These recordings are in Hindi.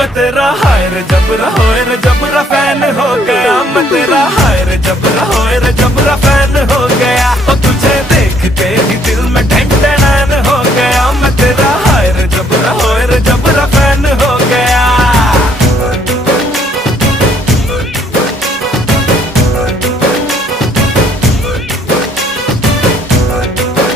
मैं तेरा हाय रे जबरा होयर जबरा फ़ैन हो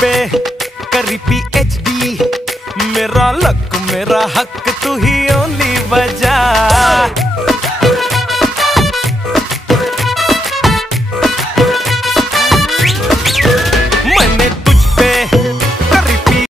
पे करी पी एच डी मेरा लक मेरा हक तू ही